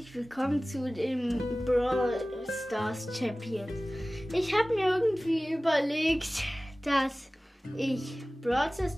herzlich willkommen zu dem Brawl Stars Champions. Ich habe mir irgendwie überlegt, dass ich Brawl Stars,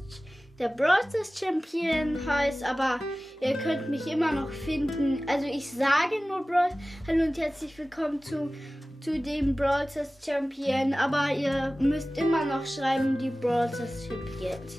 der Brawl Stars Champion heißt, aber ihr könnt mich immer noch finden. Also ich sage nur Brawl. Hallo und herzlich willkommen zu, zu dem Brawl Stars Champion, aber ihr müsst immer noch schreiben die Brawl Stars Champions.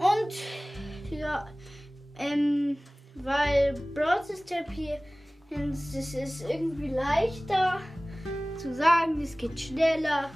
Und ja, ähm weil Brawl Champions, das ist irgendwie leichter zu sagen, es geht schneller.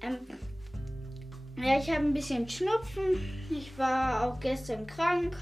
Ähm, ja, ich habe ein bisschen Schnupfen. Ich war auch gestern krank.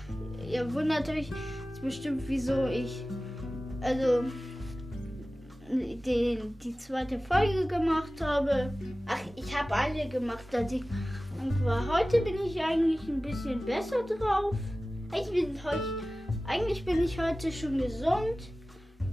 Ihr wundert euch bestimmt, wieso ich also den, die zweite Folge gemacht habe. Ach, ich habe alle gemacht, als ich krank war. Heute bin ich eigentlich ein bisschen besser drauf. Ich bin eigentlich bin ich heute schon gesund.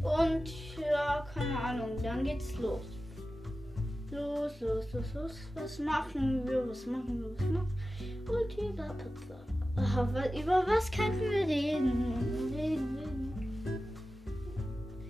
Und ja, keine Ahnung, dann geht's los. Los, los, los, los. Was machen wir? Was machen wir? Was machen wir? Und über Pizza. Oh, über was könnten wir reden? Reden, reden.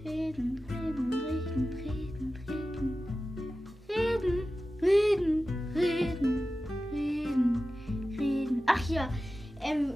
Reden, reden, reden, reden, reden. Reden, reden, reden, reden, reden. Ach ja, ähm,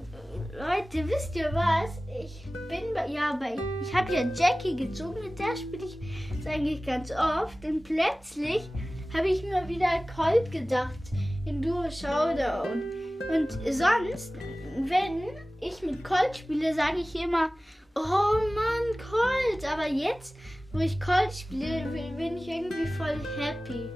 Leute, wisst ihr was? Ich bin bei, ja bei, ich habe ja Jackie gezogen, mit der spiele ich jetzt eigentlich ganz oft. Und plötzlich habe ich mir wieder Colt gedacht in Duo Showdown. Und sonst, wenn ich mit Colt spiele, sage ich immer, oh Mann, Colt. Aber jetzt, wo ich Colt spiele, bin ich irgendwie voll happy.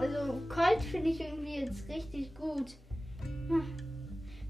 Also Colt finde ich irgendwie jetzt richtig gut. Hm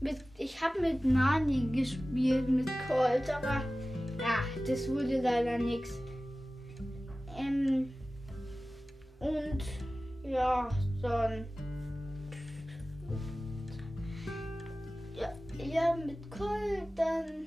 mit, ich habe mit Nani gespielt, mit Colt, aber ja, das wurde leider nichts. Ähm, und ja, dann. Ja, ja mit Colt, dann.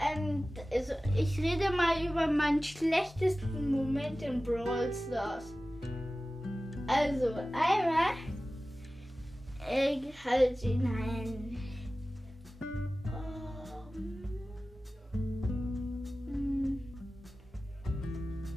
Ähm, also ich rede mal über meinen schlechtesten Moment in Brawl Stars. Also, einmal Egg halt hinein.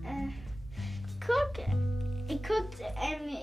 Äh, guck, guck, ähm,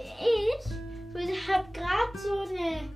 ich habe gerade so eine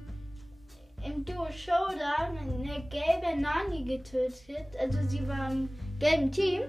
im Duo Showdown eine gelbe Nani getötet. Also sie war im gelben Team.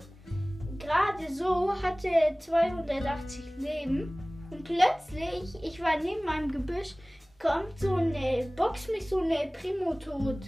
Gerade so hatte 280 Leben. Und plötzlich, ich war neben meinem Gebüsch, kommt so eine, Box mich so eine Primo tot.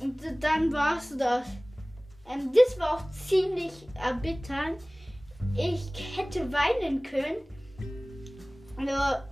Und dann war's das. Ähm, das war auch ziemlich erbitternd. Ich hätte weinen können. Also,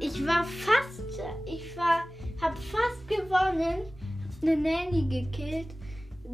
ich war fast, ich war, hab fast gewonnen, hab eine Nanny gekillt,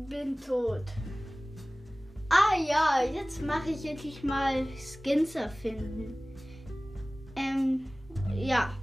bin tot. Ah ja, jetzt mache ich endlich mal Skins erfinden. Ähm, ja.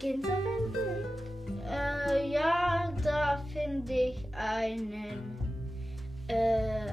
Verwenden? Äh, ja, da finde ich einen, äh,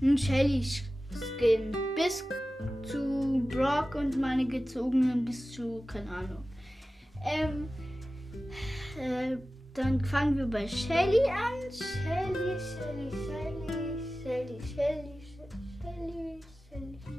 einen Shelly Skin. Bis zu Brock und meine gezogenen bis zu, keine Ahnung. Ähm, äh, dann fangen wir bei Shelly an. Shelly, Shelly, Shelly, Shelly, Shelly, Shelly, Shelly, Shelly.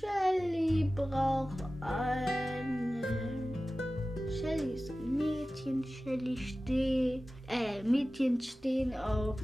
Shelly braucht einen Ein Mädchen, Shelly steht. Äh, Mädchen stehen auf.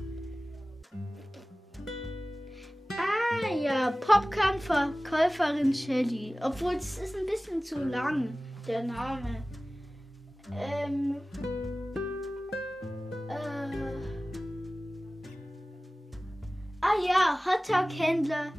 Ah ja, Popcorn-Verkäuferin Shelly. Obwohl es ist ein bisschen zu lang, der Name. Ähm. Äh, ah ja, Hotdog-Händler.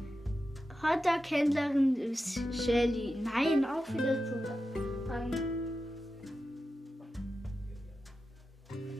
Hotdog-Händlerin ist Shelly. Nein, auch wieder zu lang.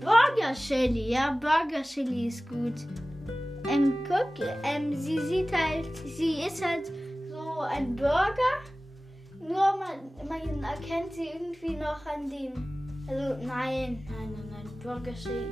Burger Shelly. Ja, Burger Shelly ist gut. Ähm, guck, ähm, sie sieht halt, sie ist halt so ein Burger. Nur man, man erkennt sie irgendwie noch an dem. Also nein, nein, nein, nein, Burger Shelly.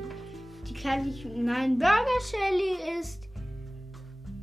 Die kann ich. Nein, Burger Shelly ist.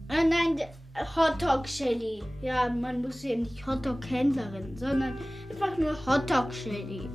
Äh, nein, Hotdog Shelly. Ja, man muss ja nicht Hotdog Händlerin, sondern einfach nur Hotdog Shelly.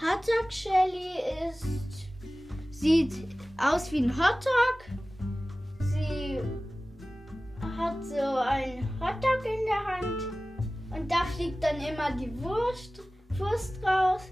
Hatak Shelly ist. Sieht aus wie ein Hotdog. Sie hat so einen Hotdog in der Hand und da fliegt dann immer die Wurst, Wurst raus.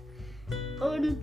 Und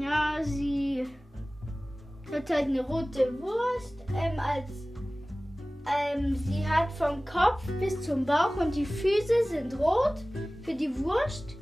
ja, sie hat halt eine rote Wurst ähm, als ähm, sie hat vom Kopf bis zum Bauch und die Füße sind rot für die Wurst.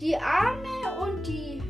Die Arme und die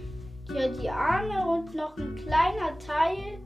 ja die Arme und noch ein kleiner Teil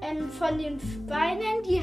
ähm, von den Beinen. Die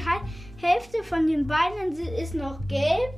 Hälfte von den Beinen ist noch gelb.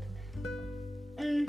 Mm,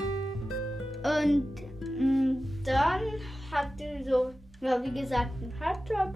und mm, dann hat sie so, ja, wie gesagt, einen Hardtop.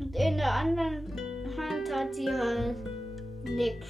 Und in der anderen Hand hat sie halt nix.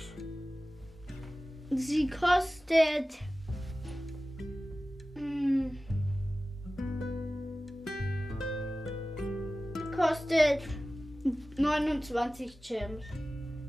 Sie kostet. Kostet 29 Gems.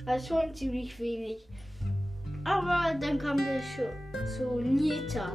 Also schon ziemlich wenig. Aber dann kommen wir schon zu Nita.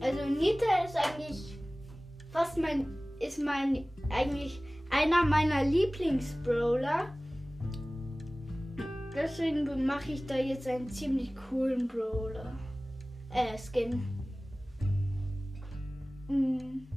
Also Nita ist eigentlich fast mein ist mein eigentlich einer meiner Lieblingsbrawler. Deswegen mache ich da jetzt einen ziemlich coolen Brawler. Äh, Skin. Hm.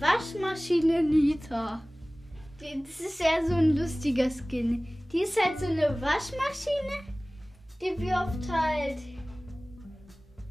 Waschmaschine Nita. Das ist ja so ein lustiger Skin. Die ist halt so eine Waschmaschine. Die wirft halt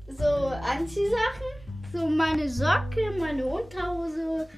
so Anziehsachen. So meine Socke, meine Unterhose,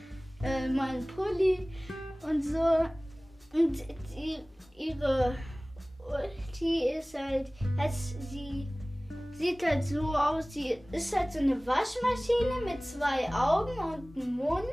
äh, mein Pulli und so. Und die, ihre Ulti ist halt, als sie sieht halt so aus, sie ist halt so eine Waschmaschine mit zwei Augen und einem Mund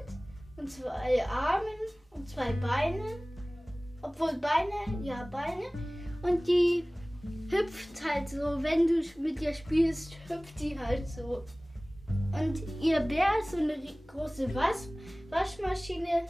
und zwei Armen und zwei Beinen. Obwohl Beine, ja Beine. Und die hüpft halt so, wenn du mit ihr spielst, hüpft die halt so. Und ihr Bär ist so eine große Was Waschmaschine.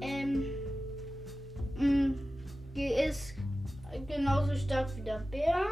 Ähm, mm, die ist genauso stark wie der Bär.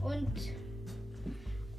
Und,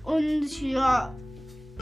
und ja,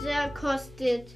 der kostet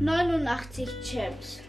89 Champs.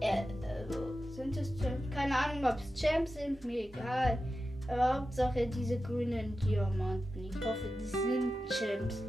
Äh, also sind es Champs? Keine Ahnung, ob es Champs sind, mir egal. Aber Hauptsache diese grünen Diamanten. Ich hoffe, das sind Champs.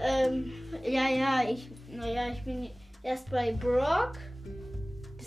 Ähm, ja, ja, ich, naja, ich bin erst bei Brock.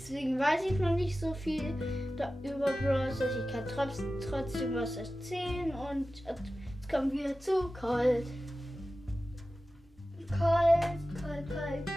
Deswegen weiß ich noch nicht so viel über Bros. Ich kann trotz, trotzdem was erzählen. Und jetzt kommen wir zu Colt. Colt, Colt, Colt.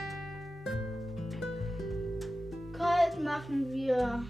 Colt machen wir.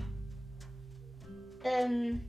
Ähm,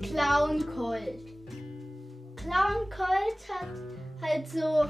Clown Colt. Clown Colt hat halt so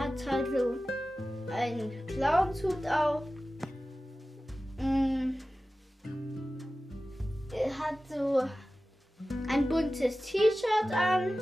hat halt so einen Clownshut auf. Mm, er hat so ein buntes T-Shirt an.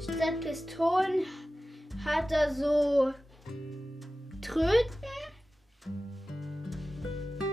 Statt Pistolen hat er so Tröten.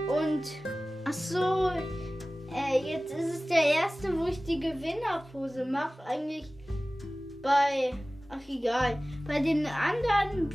Und ach so, äh, jetzt ist es der erste, wo ich die Gewinnerpose mache. Eigentlich bei, ach egal, bei den anderen,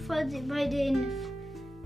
bei den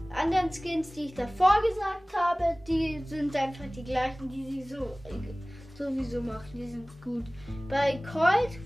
anderen Skins, die ich davor gesagt habe, die sind einfach die gleichen, die sie so sowieso machen. Die sind gut. Bei Colt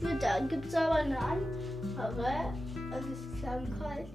gibt es aber eine andere, also es ist Colt.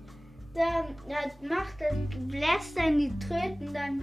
Dann macht dann bläst dann die Tröten dann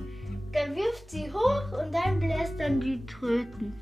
dann wirft sie hoch und dann bläst dann die Tröten.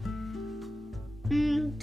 Und,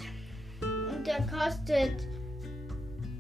und der kostet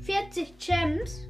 40 Gems.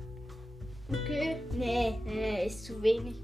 Okay. Nee, nee, ist zu wenig.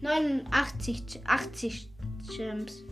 89, 80 Gems.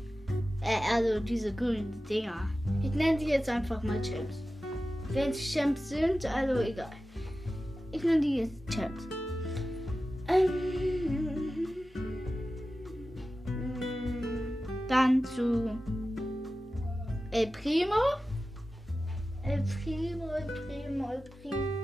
Äh, also diese grünen Dinger. Ich nenne sie jetzt einfach mal Gems. Wenn es Gems sind, also egal. Ich nenne die jetzt Gems. Ähm. Dann zu El Primo. El Primo, El Primo, El Primo.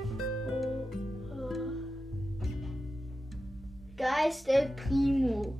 Geist El Primo.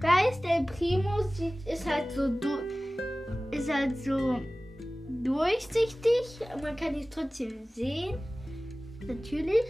Geist El Primo ist halt so ist halt so durchsichtig, man kann es trotzdem sehen. Natürlich.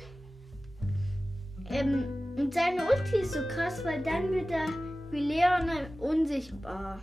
Ähm, und seine Ulti ist so krass, weil dann wird er wie Leon unsichtbar.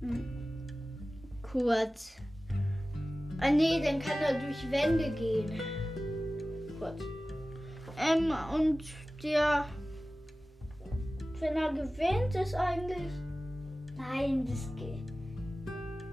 Hm. Kurz. Ah nee, dann kann er durch Wände gehen. Kurz. Ähm, und der, wenn er gewinnt, ist eigentlich, nein, das geht.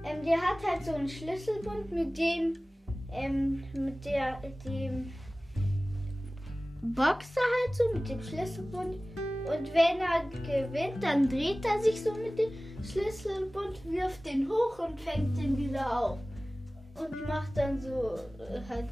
Ähm, der hat halt so einen Schlüsselbund, mit dem, ähm, mit der, dem Boxer halt so, mit dem Schlüsselbund. Und wenn er gewinnt, dann dreht er sich so mit dem Schlüsselbund, wirft den hoch und fängt den wieder auf. Und macht dann so äh, halt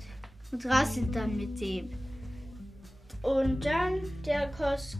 und rasselt dann mit dem. Und dann, der kostet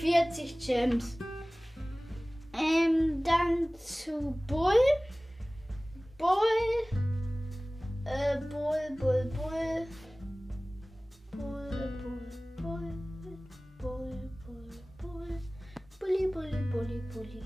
40 Gems. Ähm, dann zu Bull. Bull. Äh, Bull, Bull, Bull. Bull, Bull, Bull. Bull, Bull, Bull. Bulli, Bulli, Bulli, Bulli.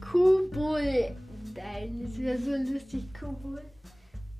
Kuhbull. Nein, das wäre so lustig, Kuhbull.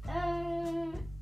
Äh.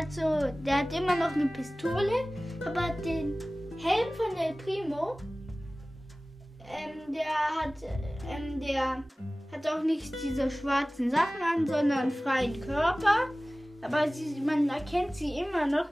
Hat so, der hat immer noch eine Pistole, aber den Helm von El Primo, ähm, der hat, ähm, der hat auch nicht diese schwarzen Sachen an, sondern freien Körper. Aber sie, man erkennt sie immer noch.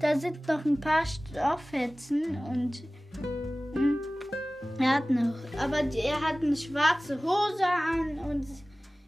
Da sind noch ein paar Stofffetzen und mh, hm, er hat noch, aber er hat eine schwarze Hose an und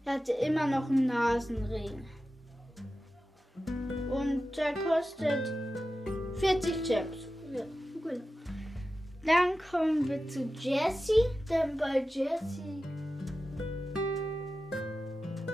er hatte immer noch einen Nasenring. Und der kostet 40 Gems. Ja, gut. Dann kommen wir zu Jessie, denn bei Jessie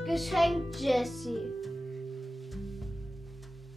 geschenkt Jessie.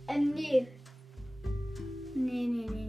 Äh, nee. Nee, nee, nee,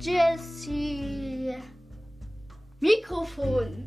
Jessie. Mikrofon.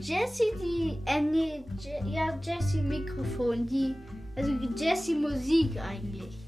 Jessie, die. Äh, nee, Je, ja, Jessie Mikrofon. Die. Also Jessie Musik eigentlich.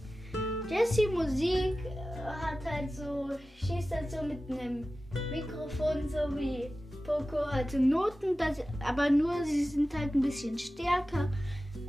Jessie Musik äh, hat halt so. Schießt halt so mit einem Mikrofon, so wie Poco hatte Noten, das, aber nur sie sind halt ein bisschen stärker.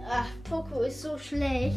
Ach, Poco ist so schlecht.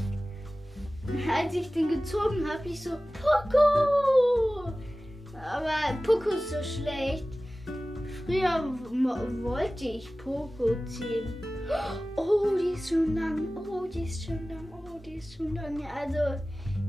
Als ich den gezogen habe, ich so, Poco! Aber Poco ist so schlecht. Früher wollte ich Poco ziehen. Oh, die ist schon lang. Oh, die ist schon lang. Oh, die ist schon lang. Also,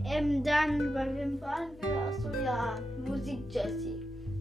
ähm, dann, bei wem waren wir? Achso, ja, Musik Jessie.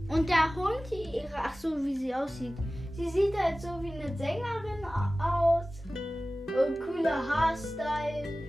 Und der Hund, die ihre, ach so, wie sie aussieht. Sie sieht halt so wie eine Sängerin aus. Und cooler Haarstyle.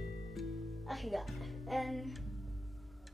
Ach egal. Ähm,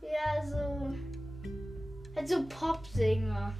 ja, so. Also Popsänger.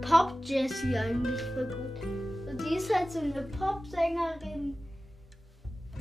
Pop-Jessie eigentlich voll gut. Und die ist halt so eine Popsängerin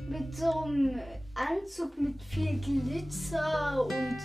mit so einem Anzug mit viel Glitzer und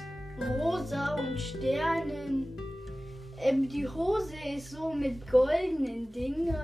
Rosa und Sternen. Ähm, die Hose ist so mit goldenen Dingen,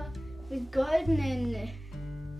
mit goldenen,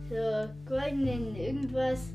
so goldenen irgendwas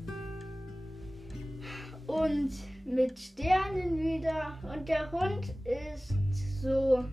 und mit Sternen wieder. Und der Hund ist so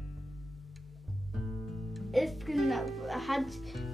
ist genau hat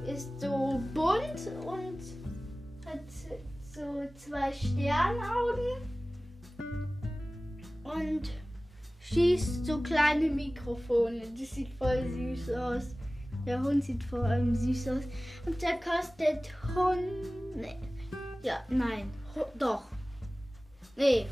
ist so bunt und hat so zwei Sternaugen und schießt so kleine Mikrofone. Das sieht voll süß aus. Der Hund sieht vor allem süß aus. Und der kostet Hund. Nee. Ja, nein. Doch. Nee.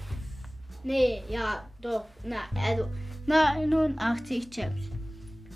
Nee, ja, doch. Na, also 89 Chips.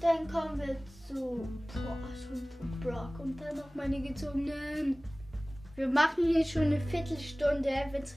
Dann kommen wir zu, schon zu Brock und dann noch meine gezogenen. Wir machen hier schon eine Viertelstunde. Wenn es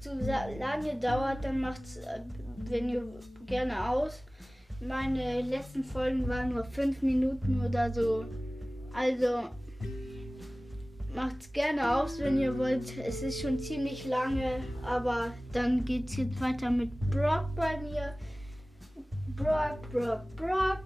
zu lange dauert, dann macht es, äh, wenn ihr gerne aus. Meine letzten Folgen waren nur fünf Minuten oder so. Also macht's gerne aus, wenn ihr wollt. Es ist schon ziemlich lange, aber dann geht's jetzt weiter mit Brock bei mir. Brock, Brock, Brock.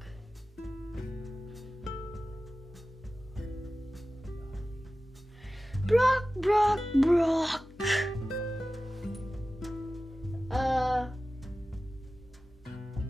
Brock, Brock, Brock. Äh.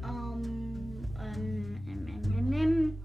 Um, ähm, ähm,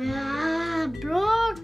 ja, Brock.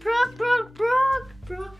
Brock, Brock, Brock, Brock, Brock, Brock,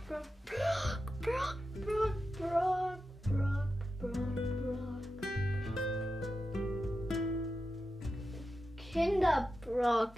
Kinderbrock.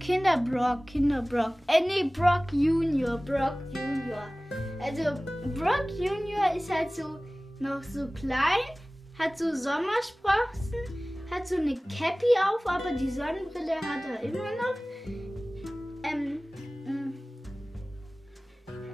Kinderbrock, Kinderbrock. Äh, nee, Brock Junior, Brock Junior. Also, Brock Junior ist halt so noch so klein, hat so Sommersprossen, hat so eine Cappy auf, aber die Sonnenbrille hat er immer noch. Ähm,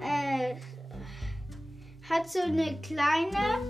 äh, hat so eine kleine,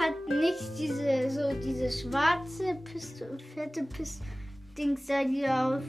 hat nicht diese so diese schwarze Pistole, fette Pistole Dings da, die auf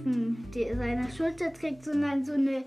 seiner Schulter trägt, sondern so eine,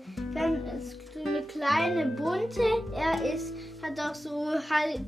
so eine kleine bunte. Er ist, hat auch so halt,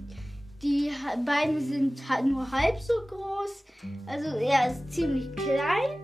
die beiden sind halt nur halb so groß. Also er ist ziemlich klein.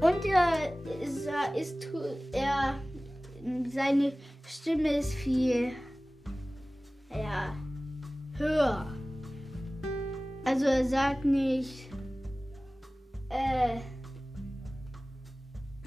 Und er ist, er ist er, seine Stimme ist viel, ja, höher. Also er sagt nicht, äh,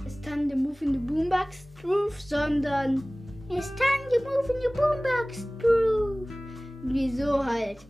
it's time to move in the boombox groove, sondern it's time to move in the boombox groove. Wieso halt?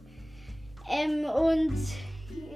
Ähm, und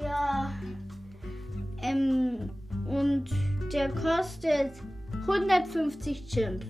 ja, ähm, und der kostet 150 Chimp.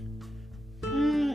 Mm,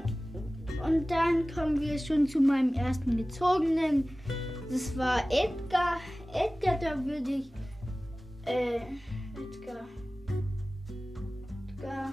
und dann kommen wir schon zu meinem ersten gezogenen. Das war Edgar. Edgar, da würde ich äh, Edgar. Edgar.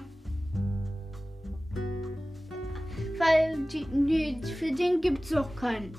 Weil die, die, für den gibt es noch keinen.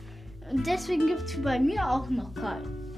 Und deswegen gibt es bei mir auch noch keinen.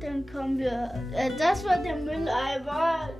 Dann kommen wir. Äh, das war der Mülleimer.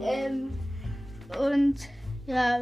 Ähm, und ja,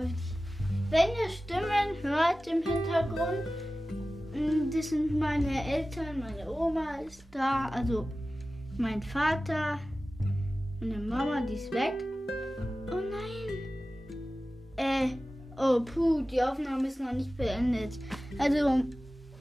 wenn ihr Stimmen hört im Hintergrund, das sind meine Eltern, meine Oma ist da, also mein Vater, meine Mama, die ist weg. Oh nein. Äh, oh puh, die Aufnahme ist noch nicht beendet. Also,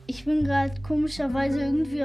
ich bin gerade komischerweise irgendwie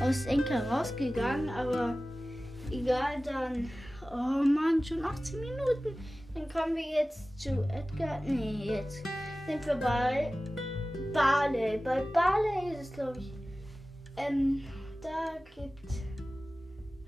aus Enker rausgegangen, aber egal dann. Oh Mann, schon 18 Minuten. Dann kommen wir jetzt zu Edgar. Nee, jetzt sind wir bei Bale. Bei Bale ist es, glaube ich. Ähm, da gibt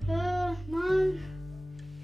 äh, Mann.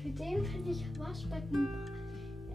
Für den finde ich Waschbecken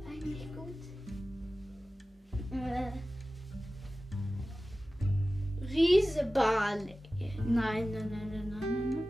eigentlich gut. Äh, Riesebale. Nein, nein, nein, nein, nein, nein.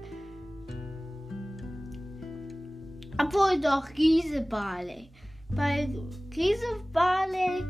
Obwohl doch Riesebale. Bei Riesebale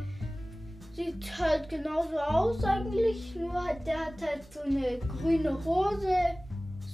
sieht halt genauso aus eigentlich, nur der hat halt so eine grüne Hose,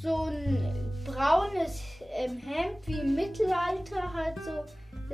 so ein braunes ähm, Hemd wie im Mittelalter, halt so,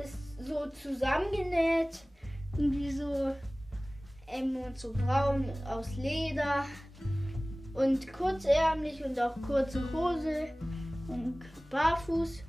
ist so zusammengenäht. Irgendwie so, ähm, und so braun aus Leder. Und kurzärmlich und auch kurze Hose und barfuß.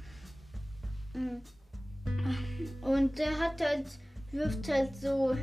Und der hat halt, wirft halt so.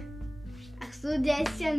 Ach so, der ist ja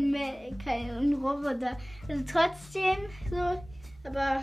kein Roboter. Also trotzdem so, aber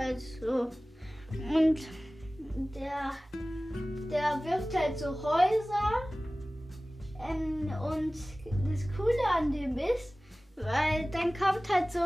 halt so. Und der, der wirft halt so Häuser. Ähm, und das Coole an dem ist, weil dann kommt halt so,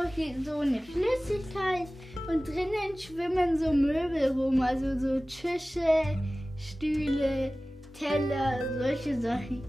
so eine Flüssigkeit und drinnen schwimmen so Möbel rum, also so Tische, Stühle, Teller, solche Sachen.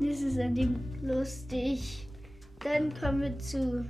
Das ist an dem lustig. Dann kommen wir zu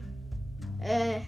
äh,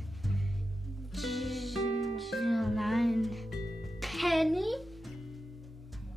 Penny,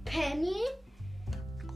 Penny,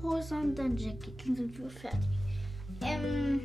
Rosa und dann Jackie. Dann sind wir fertig. Ähm,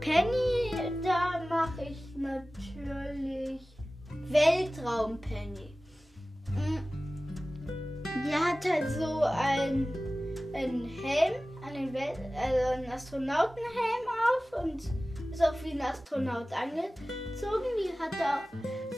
Penny, da mache ich natürlich Weltraum Penny. Die hat halt so ein, ein Helm, einen, Welt, also einen Astronautenhelm auf und ist auch wie ein Astronaut angezogen. Die hat da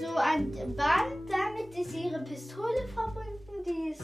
so ein Band, damit ist ihre Pistole verbunden. Die ist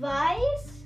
weiß,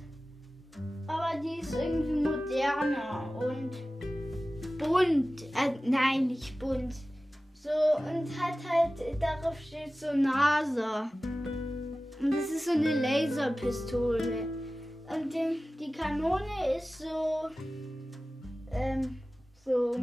aber die ist irgendwie moderner und bunt. Äh, nein, nicht bunt. So, und hat halt, darauf steht so NASA. Und das ist so eine Laserpistole. Und die, die Kanone ist so, ähm, so,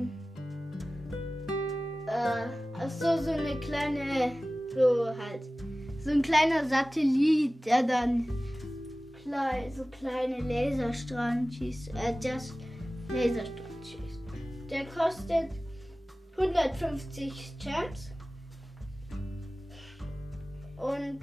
äh, also so eine kleine, so halt, so ein kleiner Satellit, der dann klein, so kleine Laserstrahlen schießt, äh, das Laserstrahlen schießt. Der kostet 150 Gems. Und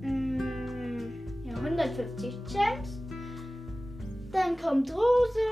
mh, mm, ja, 150 Gems. Dann kommt Rose.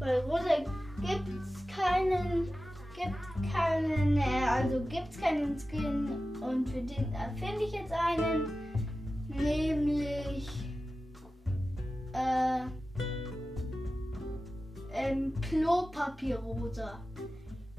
Bei Rose gibt es keinen, gibt keinen, also gibt es keinen Skin. Und für den erfinde ich jetzt einen. Nämlich äh, ähm, Klopapierrosa.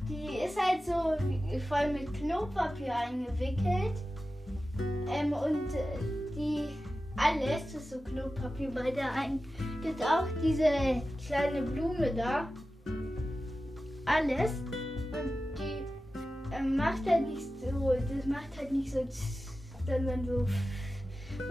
Die ist halt so voll mit Klopapier eingewickelt. Ähm, und äh, die alles ist so Klopapier. Bei der einen gibt auch diese kleine Blume da. Alles. Und ähm, macht halt nicht so, das macht halt nicht so, sondern so.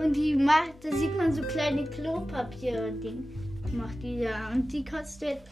Und die macht, da sieht man so kleine Klopapier-Ding. Macht die da. Und die kostet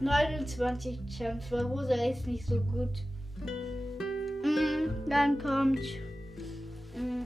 29 Gems, weil Rosa ist nicht so gut. Mm, dann kommt. Mm,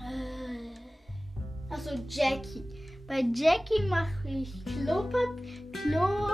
äh, achso, Jackie. Bei Jackie mache ich Klopap, Klo,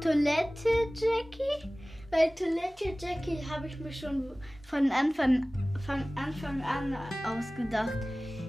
Toilette Jackie. Bei Toilette Jackie habe ich mir schon von Anfang, von Anfang an ausgedacht.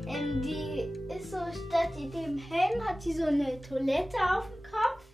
Ähm, die ist so, statt dem Helm hat sie so eine Toilette auf dem Kopf.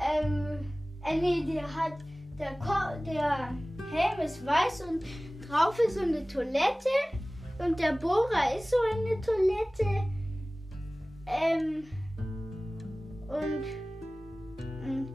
Ähm, äh, nee, der hat, der, Ko der Helm ist weiß und drauf ist so eine Toilette. Und der Bohrer ist so eine Toilette. Ähm, und, und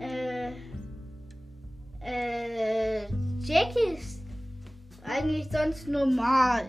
äh, äh, Jackie ist eigentlich sonst normal.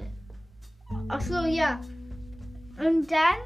Ach so, ja. Und dann,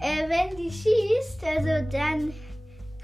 äh, wenn die schießt, also dann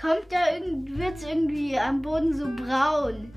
kommt da irgendwie, wird es irgendwie am Boden so braun.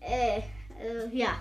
Äh, äh, ja.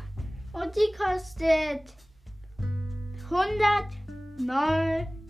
Und die kostet 100,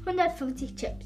150 Chips.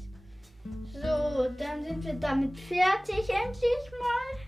So, dann sind wir damit fertig endlich mal.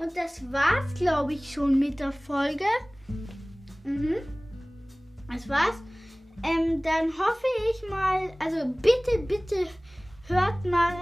Und das war's, glaube ich, schon mit der Folge. Mhm. Das war's. Ähm, dann hoffe ich mal, also bitte, bitte hört mal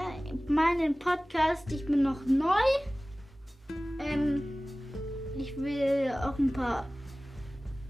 meinen Podcast. Ich bin noch neu. Ähm, ich will auch ein paar.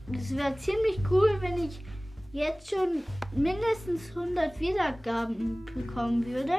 Das wäre ziemlich cool, wenn ich jetzt schon mindestens 100 Wiedergaben bekommen würde.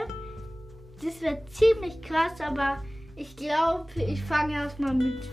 Das wäre ziemlich krass, aber ich glaube, ich fange erstmal mit.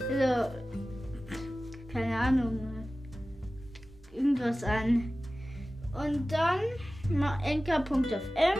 Also, keine Ahnung irgendwas an. Und dann enker.fm.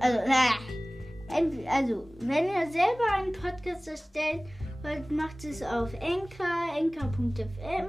Also, äh, also, wenn ihr selber einen Podcast erstellt wollt, macht es auf enker, enker.fm.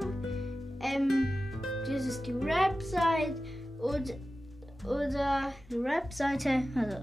Ähm, das ist die Website oder, oder die Webseite, also,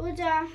oder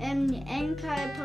ähm, Enker-App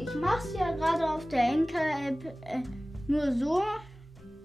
Ich mache es ja gerade auf der Enker-App äh, nur so.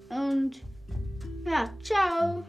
Und ja, ciao.